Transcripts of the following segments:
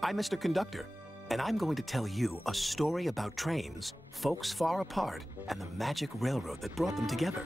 I'm Mr. Conductor, and I'm going to tell you a story about trains, folks far apart, and the magic railroad that brought them together.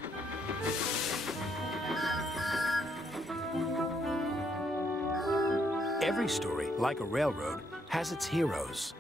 Every story, like a railroad, has its heroes.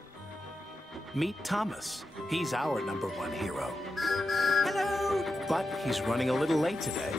Meet Thomas. He's our number one hero. Hello! But he's running a little late today.